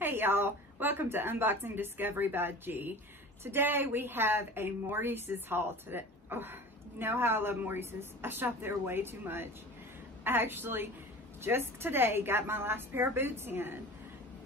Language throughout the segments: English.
Hey y'all, welcome to Unboxing Discovery by G. Today we have a Maurices haul today. Oh, you know how I love Maurices. I shop there way too much. I actually just today got my last pair of boots in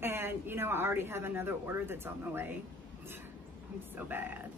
and you know I already have another order that's on the way. I'm so bad.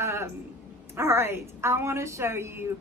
Um, all right, I want to show you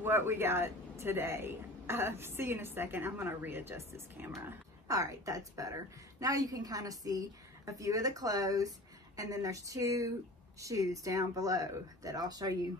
what we got today. Uh, see you in a second. I'm to readjust this camera. All right, that's better. Now you can kind of see a few of the clothes and then there's two shoes down below that I'll show you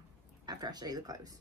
after I show you the clothes.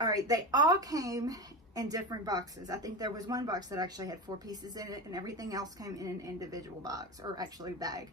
All right, they all came in different boxes. I think there was one box that actually had four pieces in it and everything else came in an individual box or actually bag.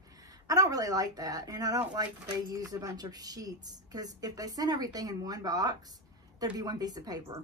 I don't really like that and I don't like that they use a bunch of sheets because if they sent everything in one box, there'd be one piece of paper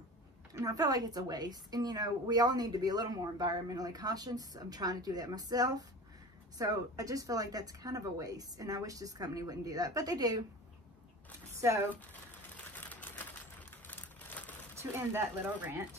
and I feel like it's a waste. And you know, we all need to be a little more environmentally conscious. I'm trying to do that myself. So I just feel like that's kind of a waste. And I wish this company wouldn't do that, but they do. So to end that little rant,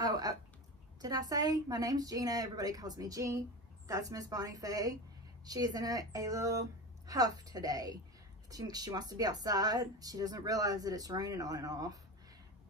oh, uh, did I say my name's Gina? Everybody calls me G. That's Miss Bonnie Faye. She's in a, a little huff today. She, she wants to be outside. She doesn't realize that it's raining on and off.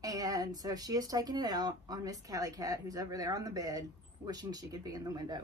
And so she is taking it out on Miss Cali Cat, who's over there on the bed, wishing she could be in the window.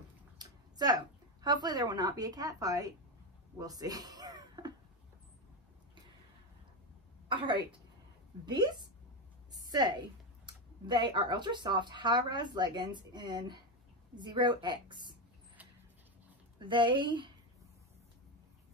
So, hopefully there will not be a cat fight. We'll see. All right, these say they are ultra soft high-rise leggings in 0X. They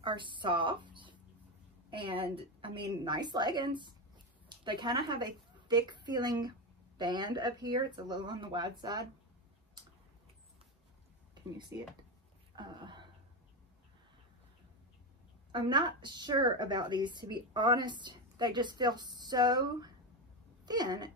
are soft and I mean nice leggings. They kind of have a thick feeling band up here. It's a little on the wide side. Can you see it? Uh, I'm not sure about these, to be honest. They just feel so thin.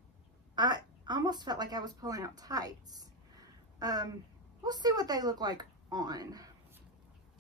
I almost felt like I was pulling out tights. Um, we'll see what they look like on.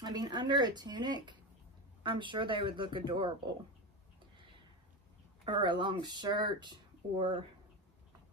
I mean, under a tunic, I'm sure they would look adorable. Or a long shirt or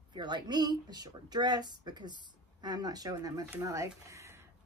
if you're like me, a short dress because I'm not showing that much of my leg.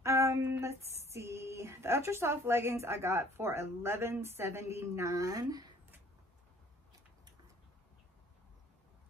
Um, let's see. The Ultra Soft leggings I got for $11.79.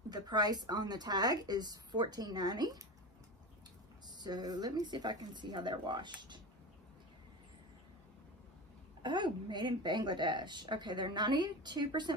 The price on the tag is $14.90. So let me see if I can see how they're washed. Oh, made in Bangladesh. Okay, they're 92%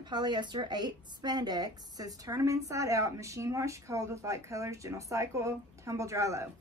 polyester, 8 spandex. Says turn them inside out, machine wash cold with light colors, gentle cycle, tumble dry low.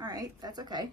All right, that's okay.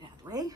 Get way.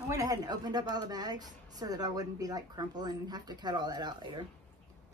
I went ahead and opened up all the bags so that I wouldn't be like crumpling and have to cut all that out later.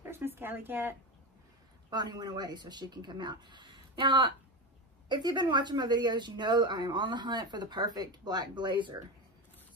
There's Miss Cali Cat. Bonnie went away so she can come out. Now, if you've been watching my videos, you know I am on the hunt for the perfect black blazer.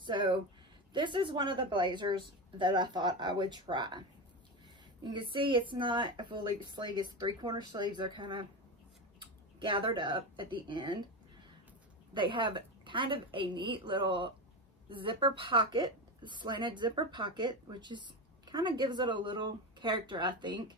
So, this is one of the blazers that I thought I would try. You can see it's not a full sleeve, it's three-quarter sleeves. They're kind of gathered up at the end. They have kind of a neat little zipper pocket, slanted zipper pocket, which is kind of gives it a little character, I think.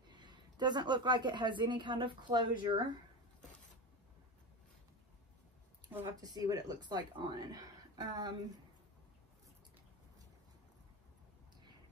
Doesn't look like it has any kind of closure. We'll have to see what it looks like on. Um,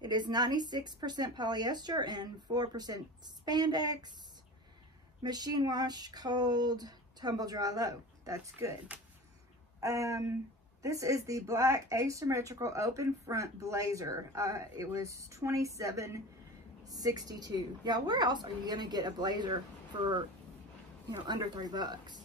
it is 96% polyester and 4% spandex. Machine wash, cold, tumble dry low. That's good. Um, this is the black asymmetrical open front blazer. Uh, it was 27 62 Yeah, where else are you gonna get a blazer for you know under three bucks?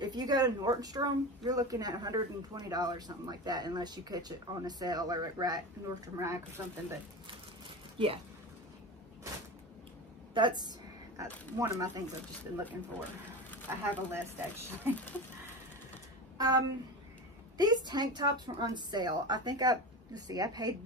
If you go to Nordstrom you're looking at 120 dollars something like that unless you catch it on a sale or at Rack Nordstrom Rack or something but yeah. That's one of my things I've just been looking for. I have a list actually. Um these tank tops were on sale. I think I let's see I paid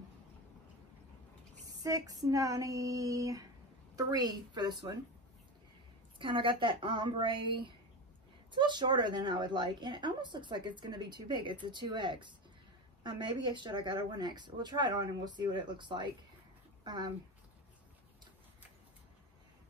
six ninety three for this one. It's kind of got that ombre. It's a little shorter than I would like, and it almost looks like it's going to be too big. It's a 2X. Uh, maybe I should. I got a 1X. We'll try it on and we'll see what it looks like. Um,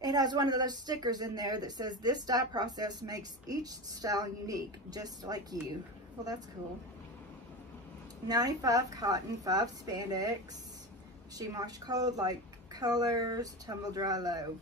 it has one of those stickers in there that says, this dye process makes each style unique, just like you. Well, that's cool. 95 cotton, 5 spandex, machine wash cold, like colors, tumble dry low.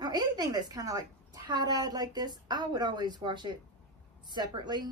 Now, anything that's kind of like tie-dyed like this, I would always wash it separately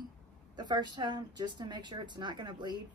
the first time just to make sure it's not going to bleed.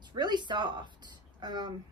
It's really soft. Um,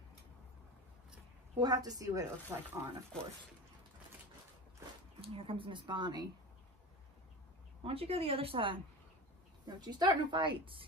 we'll have to see what it looks like on, of course. Here comes Miss Bonnie. Why don't you go the other side? Don't you start no fights.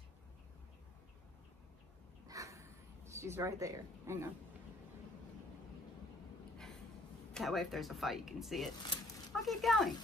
She's right there. Hang on. That way if there's a fight, you can see it. I'll keep going.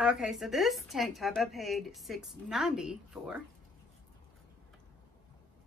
Okay, so this tank top I paid $6.90 for.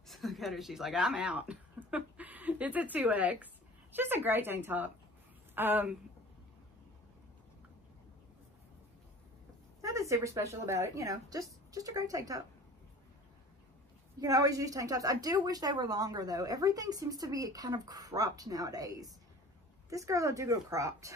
So look at her, she's like, I'm out. it's a 2X. It's just a great tank top. Um, nothing super special about it, you know, just, just a great tank top. You can always use tank tops. I do wish they were longer though. Everything seems to be kind of cropped nowadays. This girl I do go cropped.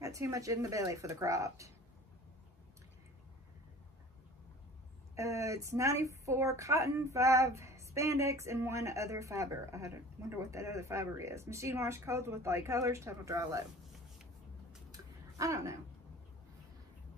Got too much in the belly for the cropped. Uh, it's 94 cotton, 5 spandex, and one other fiber. I wonder what that other fiber is. Machine wash cold with light colors, tumble dry low. I don't know.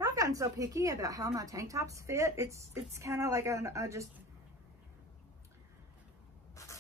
I've gotten so picky about how my tank tops fit. It's it's kind of like a, a just,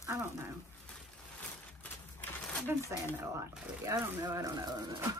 I don't know. I've been saying that a lot lately. I don't know, I don't know, I don't know.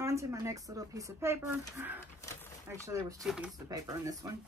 On to my next little piece of paper. Actually, there was two pieces of paper in this one.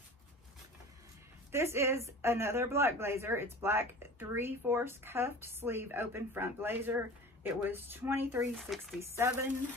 This is another black blazer. It's black 3 fourths cuffed sleeve open front blazer. It was $23.67.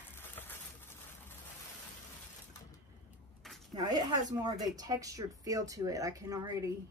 Now it has more of a textured feel to it. I can already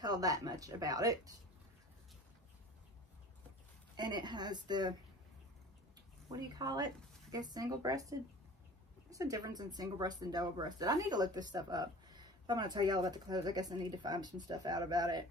tell that much about it. And it has the, what do you call it? I guess single-breasted. What's the difference in single-breasted and double-breasted? I need to look this stuff up. If I'm going to tell y'all about the clothes, I guess I need to find some stuff out about it.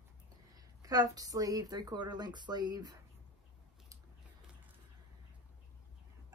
Cuffed sleeve, three-quarter length sleeve.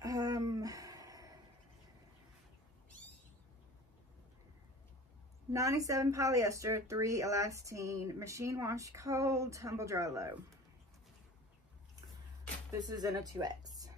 Um, 97 polyester, 3 elastane, machine wash cold, tumble dry low. This is in a 2X.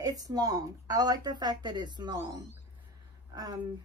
It's long. I like the fact that it's long. Um,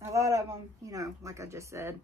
a lot of them, you know, like I just said,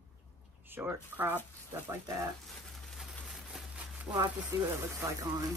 short, crop, stuff like that. We'll have to see what it looks like on.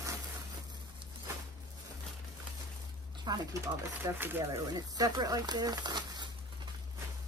trying to keep all this stuff together. When it's separate like this,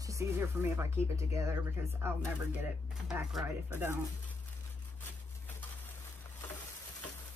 just easier for me if I keep it together because I'll never get it back right if I don't.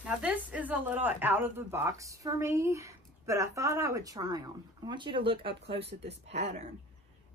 Now this is a little out of the box for me, but I thought I would try them. I want you to look up close at this pattern.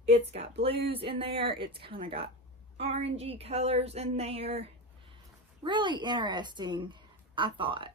It's got blues in there. It's kind of got orangey colors in there. Really interesting, I thought.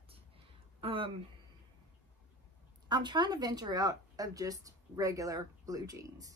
Um, I'm trying to venture out of just regular blue jeans.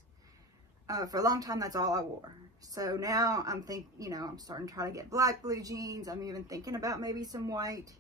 Uh, for a long time, that's all I wore. So now I'm think, you know, I'm starting to try to get black blue jeans. I'm even thinking about maybe some white,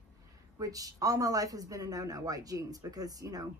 which all my life has been a no-no white jeans because, you know,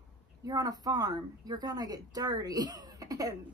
you're on a farm, you're gonna get dirty and,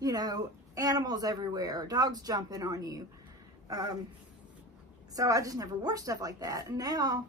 you know, animals everywhere, dogs jumping on you. Um, so I just never wore stuff like that. And now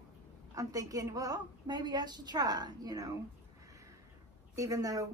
I'm thinking, well, maybe I should try, you know, even though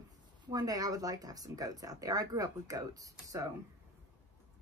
one day I would like to have some goats out there. I grew up with goats, so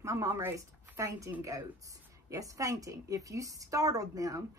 my mom raised fainting goats. Yes, fainting. If you startled them,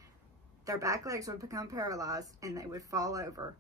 their back legs would become paralyzed and they would fall over.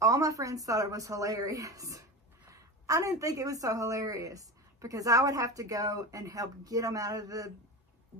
All my friends thought it was hilarious. I didn't think it was so hilarious because I would have to go and help get them out of the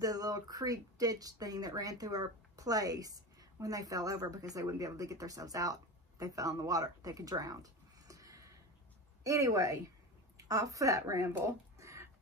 the little creek ditch thing that ran through our place when they fell over because they wouldn't be able to get themselves out. They fell in the water. They could drown. Anyway, off that ramble.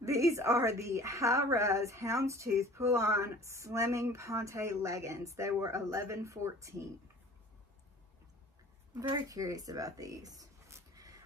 These are the high-rise houndstooth pull-on slimming ponte leggings. They were $11.14. I'm very curious about these.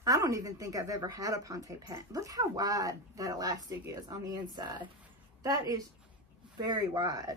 I don't even think I've ever had a Ponte pant. Look how wide that elastic is on the inside. That is very wide.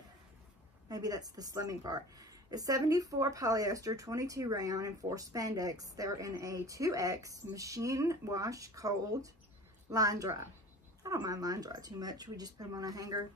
Maybe that's the slimming part. It's 74 polyester, 22 rayon, and 4 spandex. They're in a 2X machine wash cold line dry. I don't mind line dry too much. We just put them on a hanger.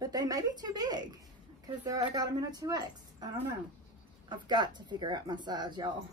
But they may be too big because I got them in a 2X. I don't know. I've got to figure out my size, y'all.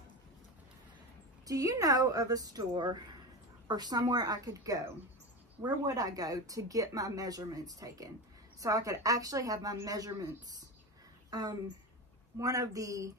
Do you know of a store or somewhere I could go? Where would I go to get my measurements taken? So I could actually have my measurements. Um, one of the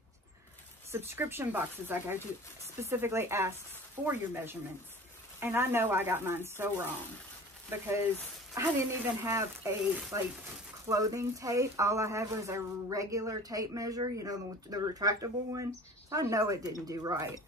subscription boxes I go to specifically asks for your measurements. And I know I got mine so wrong because I didn't even have a like clothing tape. All I had was a regular tape measure, you know, the, the retractable one. So I know it didn't do right.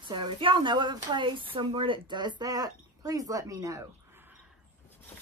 So if y'all know of a place somewhere that does that, please let me know.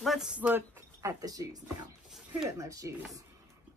Let's look at the shoes now. Who doesn't love shoes?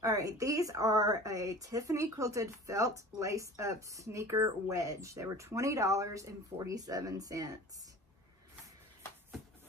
All right, these are a Tiffany quilted felt lace up sneaker wedge. They were $20.47.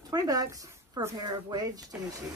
20 bucks for a pair of wedge tennis shoes.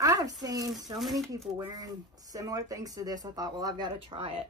I have seen so many people wearing similar things to this. I thought, well, I've got to try it.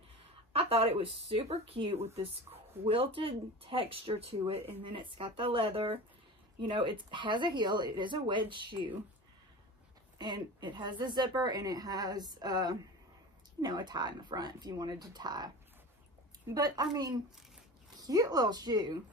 I thought it was super cute with this quilted texture to it. And then it's got the leather. You know, it has a heel. It is a wedge shoe and it has a zipper and it has, uh, you know, a tie in the front if you wanted to tie. But, I mean, cute little shoe.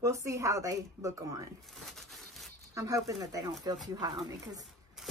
We'll see how they look on. I'm hoping that they don't feel too high on me because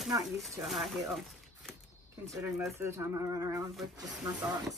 I'm not used to a high heel, considering most of the time I run around with just my socks.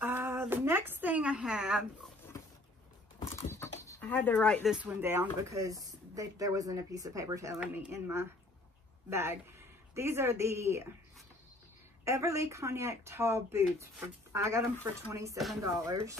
Uh, the next thing I have, I had to write this one down because there wasn't a piece of paper telling me in my bag. These are the Everly Cognac Tall Boots. For, I got them for $27.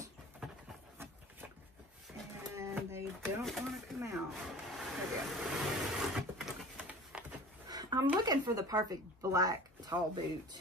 And they don't want to come out. I'm looking for the perfect black tall boot.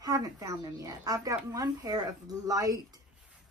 Haven't found them yet. I've got one pair of light,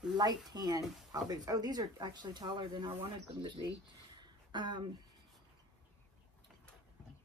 light tan tall boots. Oh, these are actually taller than I wanted them to be. Um,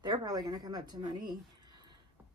they're probably going to come up to my knee.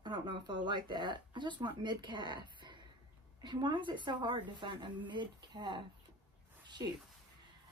I don't know if I'll like that. I just want mid-calf. And why is it so hard to find a mid-calf shoe?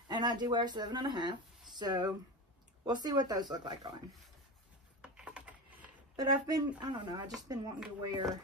And I do wear seven and a half, so we'll see what those look like on. But I've been, I don't know, I've just been wanting to wear,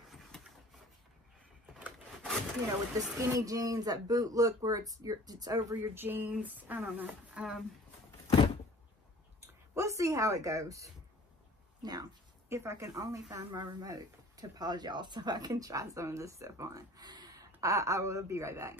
you know, with the skinny jeans, that boot look where it's your, it's over your jeans. I don't know. Um, we'll see how it goes. Now, if I can only find my remote to pause y'all so I can try some of this stuff on, I, I will be right back.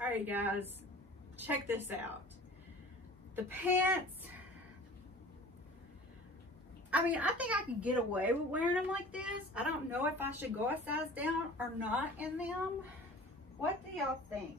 All right, guys, check this out. The pants, I mean, I think I could get away with wearing them like this. I don't know if I should go a size down or not in them. What do y'all think?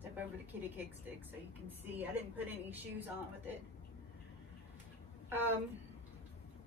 Step over the kitty cake stick so you can see. I didn't put any shoes on with it. Um,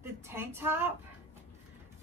the tank top,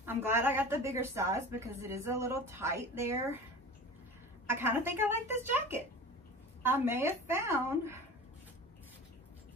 I'm glad I got the bigger size because it is a little tight there. I kind of think I like this jacket. I may have found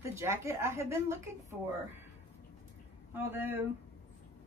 the jacket I have been looking for. Although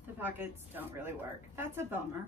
the pockets don't really work. That's a bummer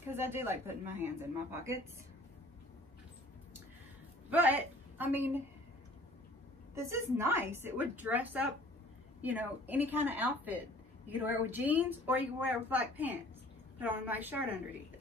because I do like putting my hands in my pockets. But, I mean, this is nice. It would dress up, you know, any kind of outfit. You could wear it with jeans or you can wear it with black pants. Put on nice shirt underneath.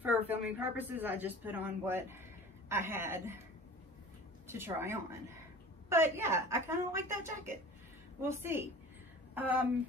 For filming purposes, I just put on what I had to try on. But yeah, I kind of like that jacket. We'll see. Um,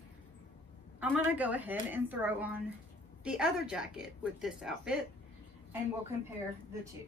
I'm going to go ahead and throw on the other jacket with this outfit and we'll compare the two.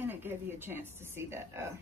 And it gave you a chance to see that uh,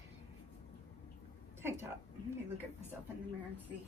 tank top. Let me look at myself in the mirror and see.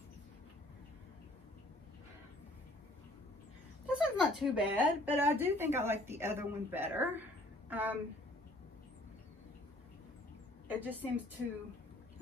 This one's not too bad, but I do think I like the other one better. Um, it just seems to,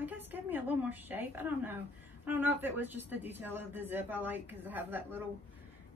I guess, give me a little more shape. I don't know. I don't know if it was just the detail of the zip I like because I have that little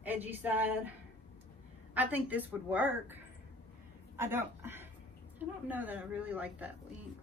edgy side. I think this would work. I don't, I don't know that I really like that length.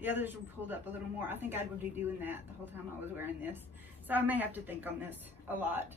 The others were pulled up a little more. I think I would be doing that the whole time I was wearing this. So I may have to think on this a lot.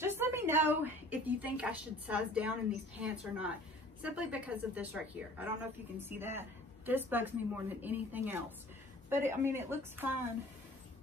Just let me know if you think I should size down in these pants or not. Simply because of this right here. I don't know if you can see that. This bugs me more than anything else. But it, I mean, it looks fine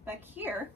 back here.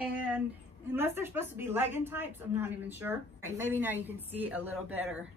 And unless they're supposed to be legging types, I'm not even sure. Maybe now you can see a little better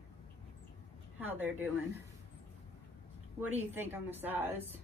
how they're doing. What do you think on the size?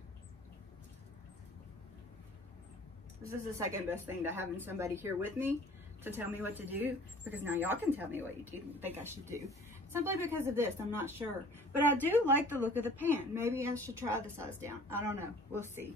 This is the second best thing to having somebody here with me to tell me what to do because now y'all can tell me what you think I should do. Simply because of this, I'm not sure. But I do like the look of the pant. Maybe I should try the size down. I don't know. We'll see.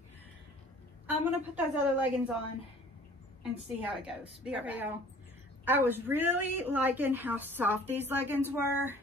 I'm gonna put those other leggings on and see how it goes. Be right back, y'all. I was really liking how soft these leggings were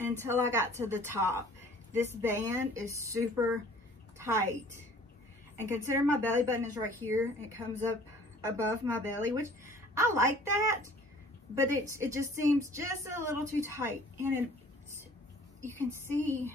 until I got to the top. This band is super tight. And consider my belly button is right here. It comes up above my belly, which I like that, but it's, it just seems just a little too tight. And it, you can see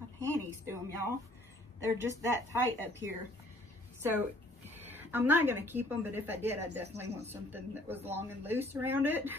my panties through them, y'all. They're just that tight up here. So I'm not going to keep them, but if I did, I definitely want something that was long and loose around it.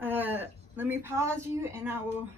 Uh, let me pause you and I will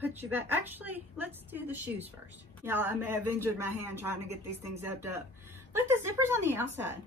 put you back. Actually, let's do the shoes first. Y'all, I may have injured my hand trying to get these things zipped up. Look, the zipper's on the outside.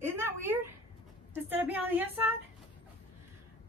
Isn't that weird? Instead of being on the inside?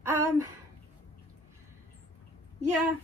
Um, yeah.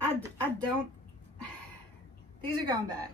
I, I don't these are going back.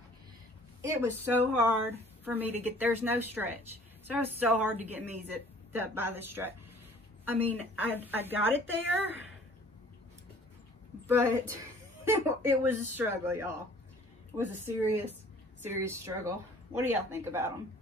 It was so hard for me to get, there's no stretch. So it was so hard to get me zipped up by the stretch. I mean, I, I got it there, but it, it was a struggle, y'all. It was a serious, serious struggle. What do y'all think about them?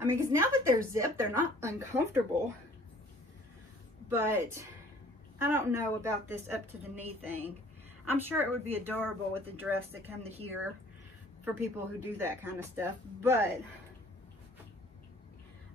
I mean, because now that they're zipped, they're not uncomfortable. But I don't know about this up to the knee thing. I'm sure it would be adorable with the dress that come to here for people who do that kind of stuff. But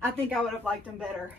I think I would have liked them better,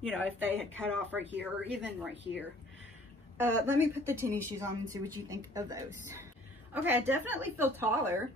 you know, if they had cut off right here or even right here. Uh, let me put the tennis shoes on and see what you think of those. Okay, I definitely feel taller.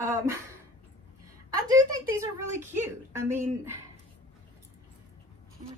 Um, I do think these are really cute. I mean,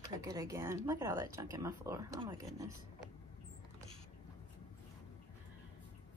cook it again. Look at all that junk in my floor. Oh my goodness.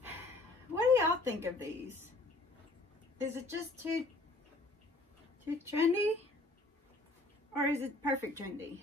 What do y'all think of these? Is it just too, too trendy? Or is it perfect trendy?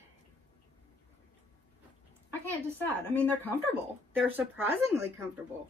Can't decide. I mean, they're comfortable. They're surprisingly comfortable.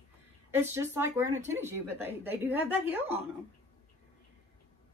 It's just like wearing a tennis shoe, but they, they do have that heel on them.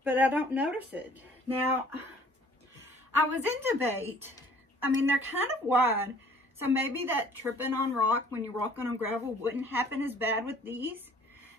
But I don't notice it. Now, I was in debate. I mean, they're kind of wide. So maybe that tripping on rock when you're walking on gravel wouldn't happen as bad with these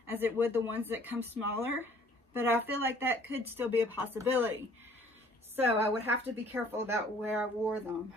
as it would the ones that come smaller. But I feel like that could still be a possibility. So I would have to be careful about where I wore them.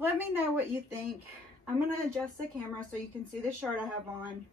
Let me know what you think. I'm going to adjust the camera so you can see the shirt I have on.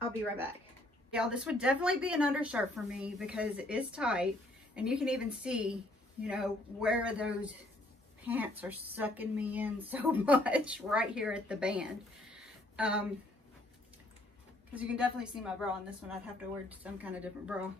I'll be right back. Y'all, this would definitely be an undershirt for me because it is tight. And you can even see, you know, where those pants are sucking me in so much right here at the band. Um, because you can definitely see my bra on this one. I'd have to wear some kind of different bra.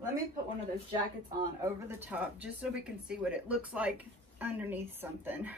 Let me put one of those jackets on over the top just so we can see what it looks like underneath something.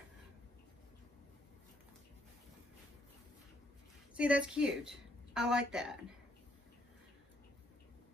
See, that's cute. I like that.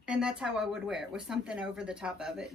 And that's how I would wear it, with something over the top of it.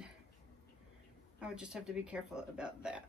I would just have to be careful about that.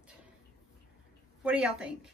What do y'all think?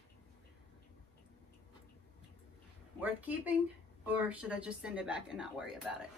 Worth keeping? Or should I just send it back and not worry about it?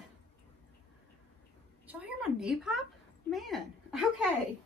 Did y'all hear my knee pop? Man, okay.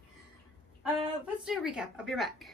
Uh, let's do a recap. I'll be back.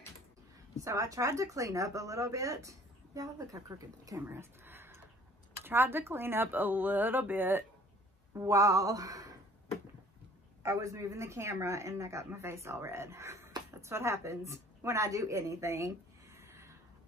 So I tried to clean up a little bit. Yeah, look how crooked the camera is. Tried to clean up a little bit while I was moving the camera and I got my face all red. That's what happens when I do anything.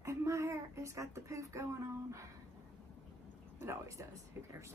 And my hair has got the poof going on. It always does. Who cares?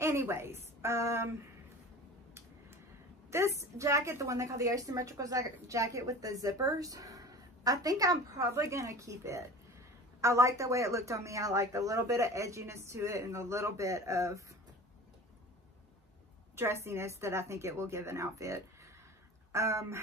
Anyways, um, this jacket, the one they call the asymmetrical jacket with the zippers, I think I'm probably going to keep it. I like the way it looked on me. I like the little bit of edginess to it and a little bit of dressiness that I think it will give an outfit. Um,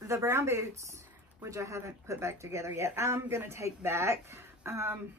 the brown boots, which I haven't put back together yet, I'm going to take back. Um,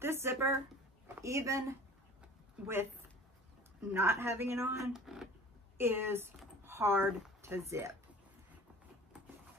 this zipper, even with not having it on, is hard to zip.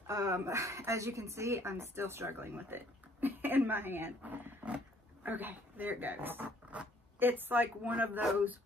Um, as you can see, I'm still struggling with it in my hand. Okay, there it goes. It's like one of those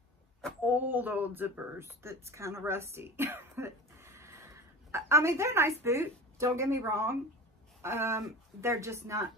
old, old zippers that's kind of rusty. I mean, they're a nice boot. Don't get me wrong. Um, they're just not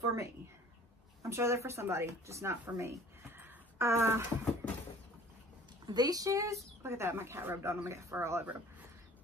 for me. I'm sure they're for somebody, just not for me. Uh, these shoes, look at that. My cat rubbed on them. I got fur all over them.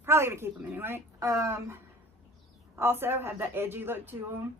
Probably to keep them anyway. Um, also have that edgy look to them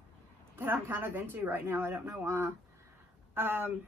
that I'm kind of into right now. I don't know why. Um,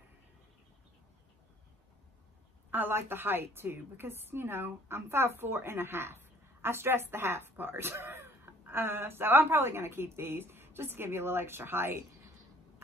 I like the height too because, you know, I'm five four and a half. I stress the half part. uh, so I'm probably going to keep these just to give me a little extra height.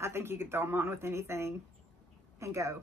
I think you could throw them on with anything and go.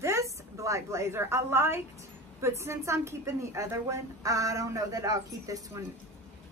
This black blazer I liked, but since I'm keeping the other one, I don't know that I'll keep this one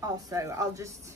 also. I'll just,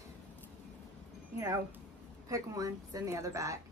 you know, pick one, send the other back.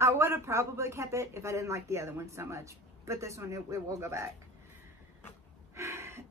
I would have probably kept it if I didn't like the other one so much, but this one, it, it will go back.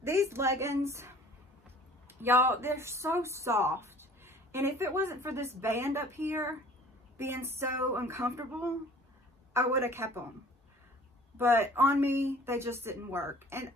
These leggings, y'all, they're so soft. And if it wasn't for this band up here being so uncomfortable, I would have kept them. But on me, they just didn't work. And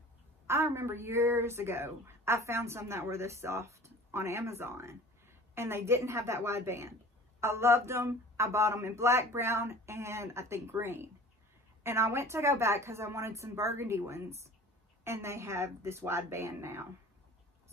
I remember years ago, I found some that were this soft on Amazon. And they didn't have that wide band. I loved them. I bought them in black, brown, and I think green. And I went to go back because I wanted some burgundy ones. And they have this wide band now.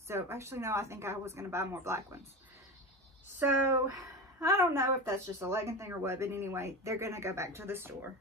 So actually, no, I think I was going to buy more black ones. So I don't know if that's just a legging thing or what, but anyway, they're going to go back to the store.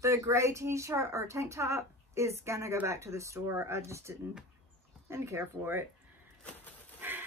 The gray t-shirt or tank top is going to go back to the store. I just didn't, didn't care for it.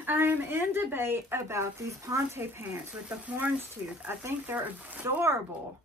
I'm in debate about these Ponte pants with the houndstooth. I think they're adorable.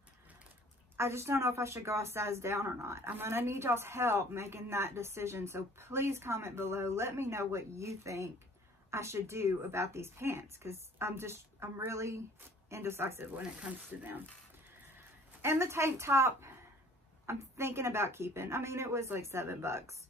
I just don't know if I should go a size down or not. I'm going to need y'all's help making that decision. So please comment below. Let me know what you think I should do about these pants because I'm just, I'm really indecisive when it comes to them. And the tank top, I'm thinking about keeping. I mean, it was like seven bucks.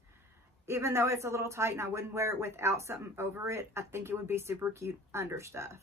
Even though it's a little tight and I wouldn't wear it without something over it, I think it would be super cute under stuff.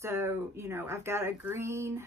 So, you know, I've got a green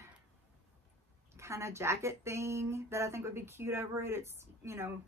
kind of jacket thing that I think would be cute over it. It's, you know,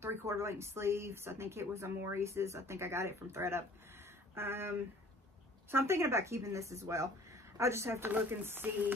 three quarter length sleeves. I think it was a Maurices. I think I got it from thredUP. Um, so I'm thinking about keeping this as well. I'll just have to look and see.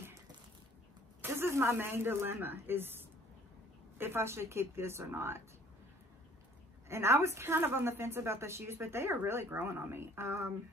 This is my main dilemma is if I should keep this or not. And I was kind of on the fence about the shoes, but they are really growing on me. Um,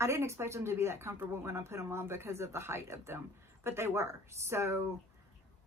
I didn't expect them to be that comfortable when I put them on because of the height of them, but they were. So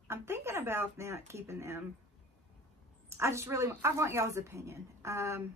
I'm thinking about not keeping them. I just really, I want y'all's opinion. Um,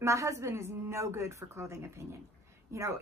my husband is no good for clothing opinion. You know,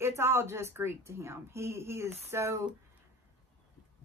it's all just Greek to him. He, he is so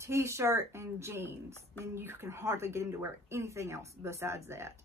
t-shirt and jeans and you can hardly get him to wear anything else besides that.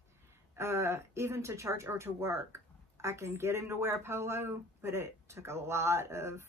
Uh, even to church or to work, I can get him to wear a polo, but it took a lot of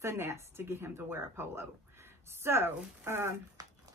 finesse to get him to wear a polo. So, um,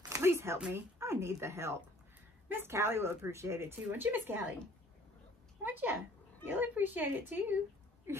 please help me. I need the help. Miss Callie will appreciate it too. Won't you, Miss Callie? Won't you? You'll appreciate it too.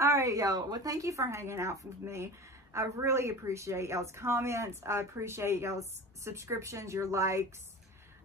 All right, y'all. Well, thank you for hanging out with me. I really appreciate y'all's comments. I appreciate y'all's subscriptions, your likes.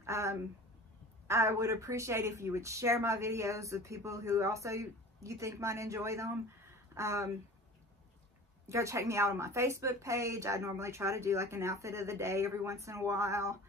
Um, I would appreciate if you would share my videos with people who also you, think might enjoy them. Um, go check me out on my Facebook page. I normally try to do like an outfit of the day every once in a while.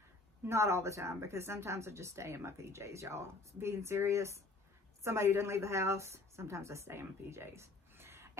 Not all the time because sometimes I just stay in my PJs, y'all. Being serious. somebody doesn't leave the house, sometimes I stay in my PJs.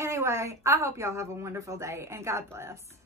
Anyway, I hope y'all have a wonderful day and God bless.